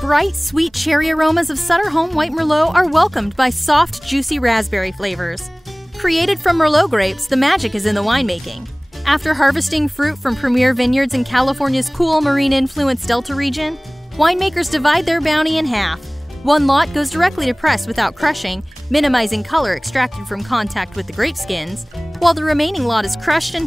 Bright, sweet cherry aromas of Sutter Home White Merlot are welcomed by soft, juicy raspberry flavors. Created from Merlot grapes, the magic is in the winemaking. After harvesting fruit from premier vineyards in California's cool marine influenced Delta region, winemakers divide their bounty in half. One lot goes directly to press without crushing, minimizing color extracted from contact with the grape skins, while the remaining lot is crushed and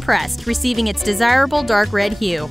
pressed, receiving its desirable dark red hue.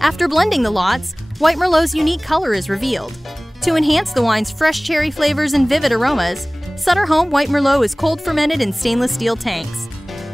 After blending the lots, White Merlot's unique color is revealed. To enhance the wine's fresh cherry flavors and vivid aromas, Sutter Home White Merlot is cold fermented in stainless steel tanks.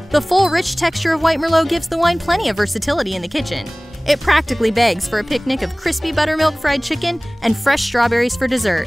The full, rich texture of White Merlot gives the wine plenty of versatility in the kitchen. It practically begs for a picnic of crispy buttermilk fried chicken and fresh strawberries for dessert.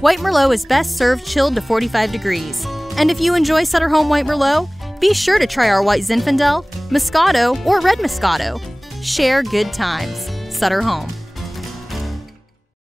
White Merlot is best served chilled to 45 degrees. And if you enjoy Sutter Home White Merlot, be sure to try our White Zinfandel, Moscato, or Red Moscato. Share good times. Sutter Home.